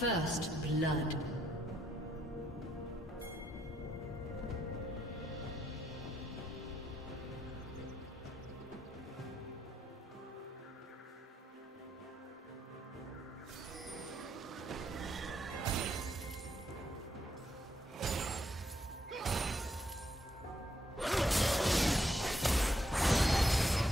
First blood.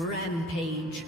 Rampage.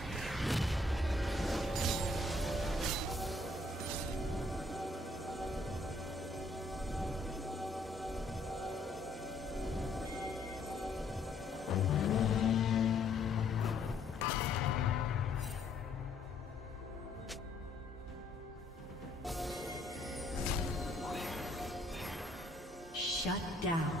Down.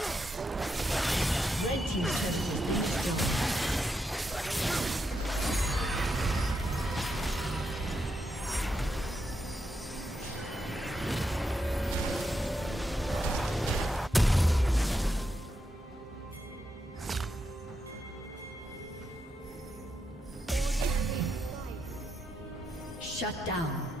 Shut down.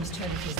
Team's turret has